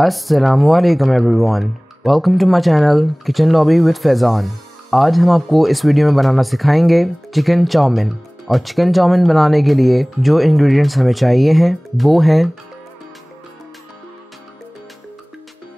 असलकम everyone welcome to my channel kitchen lobby with Faizan आज हम आपको इस वीडियो में बनाना सिखाएँगे चिकन चाउमिन। और चिकन चाउमिन बनाने के लिए जो इंग्रेडिएंट्स हमें चाहिए हैं, वो हैं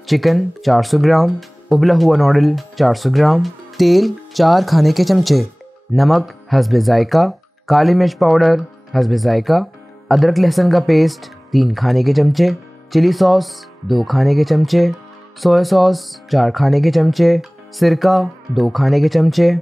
चिकन 400 ग्राम, उबला हुआ नॉडल 400 ग्राम, तेल चार खाने के चमचे। नमक, हसब ज़ायका, काली मिर्च पाउडर, हसब ज़ायका, अदरक लहसुन का पेस्ट, तीन खाने के चमचे, चिली सॉस, दो खाने के चमचे, सोया सॉस, चार खाने के चमचे, सिरका, दो खाने के चमचे,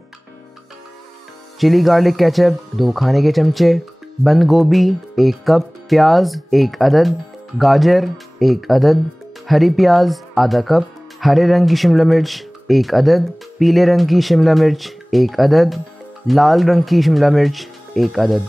चिली गार्लिक केचप, दो खाने के चमचे, बंद गोभी, एक कप, प्याज, एक अदद, गाजर, एक अदद, हरी प्याज, आधा कप, हरे रंग की शिमला मिर्च, एक अदद, पीले रंग की शिमला मिर्च, एक अदद लाल रंग की शिमला मिर्च एक अदद।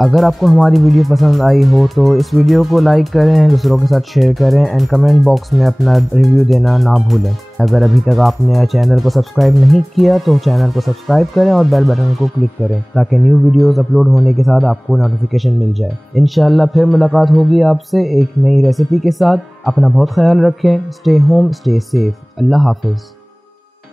अगर आपको हमारी वीडियो पसंद आई हो तो इस वीडियो को लाइक करें, दूसरों के साथ शेयर करें एंड कमेंट बॉक्स में अपना रिव्यू देना ना भूलें। अगर अभी तक आपने चैनल को सब्सक्राइब नहीं किया तो चैनल को सब्सक्राइब करें और बेल बटन को क्लिक करें ताकि न्यू वीडियोस अपलोड होने के साथ आपको नोटिफिकेशन मिल जाए। इन फिर मुलाकात होगी आपसे एक नई रेसिपी के साथ। अपना बहुत ख्याल रखें stay home stay safe Allah हाफिज़।